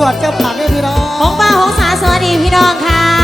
สวดสดีเจ้าผักด้วยพี่น้องหงป้าหงสาสวัสดีพี่น้องค่ะ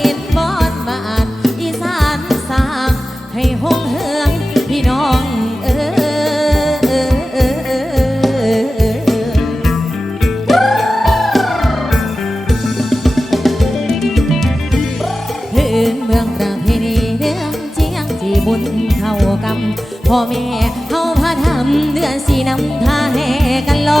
บุญเข้ากำพ่อแม่เฮาพาทำเดือนสีน้ำท่าแห่กันล้อ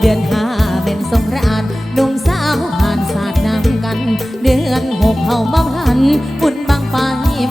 เดือนห้าเป็นสงกรานต์นุ่มสาวผ่านศาสตร์น้ำกัน เดือนหกเฮามาพันบุญบังไฟ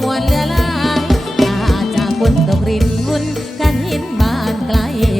มวนเรือลายอาจากบุญตกรินบุญกันหินบ้านไกล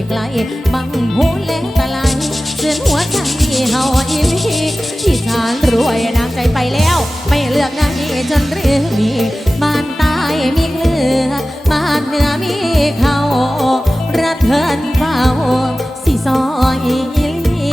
ไกลบังหูและตะไลเสือนหัวใจเฮาอีหลีที่สารรวยน้ำใจไปแล้ว ไม่เลือกได้จนเรื่องมีบ้าน มีเกลือบ้านเหนือมีเขารัดเทินเฝ้าสีซอยอีลี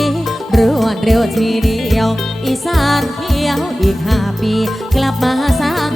รวดเร็วทีเดียว อีสานเที่ยวอีกห้าปี กลับมาสร้าง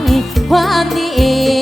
ความดี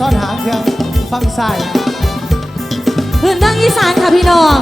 ซ่อนหางเทียงฟังสายพื้นทางอีสานค่ะพี่น้อง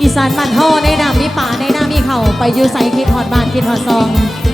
อีสานบ้านเฮาในน้ำมีป่าในน้ำมีเขาไปอยู่ใสคิดหอดบ้านคิดหอดซอง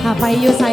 ค่ะไปอยู่ใส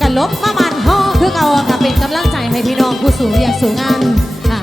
กันลบมาบ้านเฮาคือเอาอะค่ะเป็นกำลังใจให้พี่น้องผู้สูงเรียนสูงงานค่ะ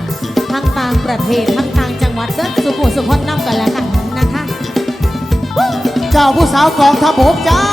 ทั้งต่างประเทศทั้งต่างจังหวัดเด้อสุขุมสุขนน้ำกันแล้วกันนะคะ เจ้าผู้สาวกองทัพบกเจ้า